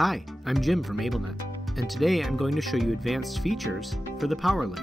I'm Jim from AbleNet, and today I'm going to show you advanced features for the PowerLink.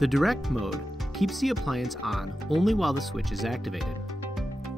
The direct mode keeps the appliance on only while the switch is activated.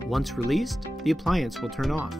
Once released, the appliance will turn off.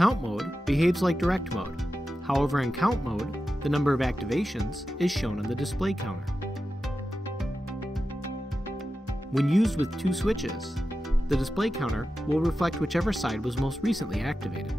Count mode behaves like direct mode. However, in count mode, the number of activations is shown on the display counter. When used with two switches, the display counter will reflect whichever side was most recently activated.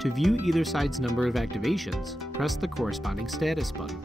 To view either side's number of activations, press the corresponding status button.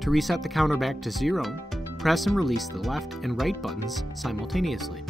To reset the counter back to zero, press and release the left and right buttons simultaneously.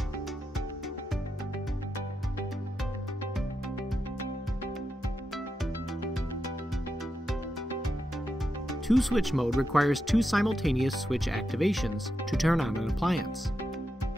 Two switch mode requires two simultaneous switch activations to turn on an appliance.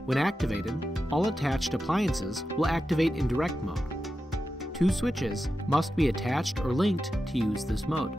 When activated, all attached appliances will activate in direct mode. Two switches must be attached or linked to use this mode.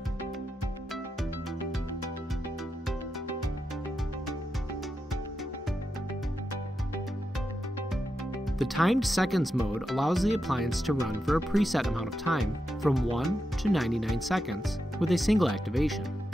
The timed seconds mode allows the appliance to run for a preset amount of time, from 1 to 99 seconds, with a single activation.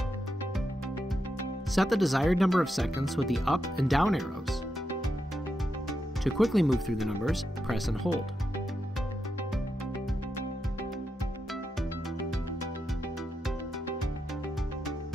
Set the desired number of seconds with the up and down arrows. To quickly move through the numbers, press and hold.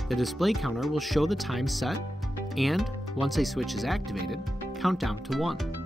The display counter will show the time set and, once a switch is activated, count down to 1.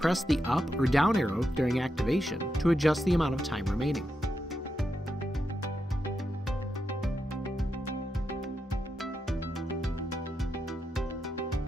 Press the up or down arrow during activation to adjust the amount of time remaining.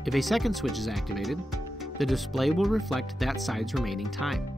If a second switch is activated, the display will reflect that side's remaining time.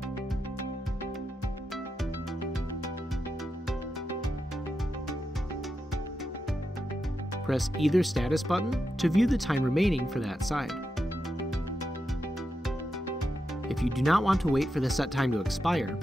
Press either status button to view the time remaining for that side. If you do not want to wait for the set time to expire,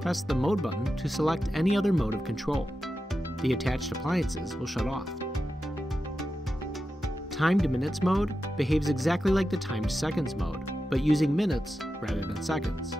press the Mode button to select any other mode of control. The attached appliances will shut off. Timed minutes mode behaves exactly like the timed seconds mode, but using minutes rather than seconds.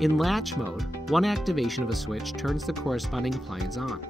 In latch mode, one activation of a switch turns the corresponding appliance on.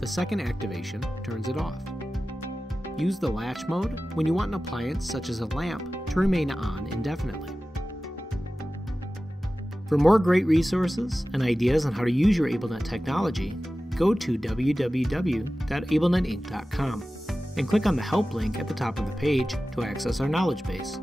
The second activation turns it off. Use the latch mode when you want an appliance such as a lamp to remain on indefinitely. For more great resources and ideas on how to use your AbleNet technology, go to www.ablenetinc.com and click on the Help link at the top of the page to access our knowledge base.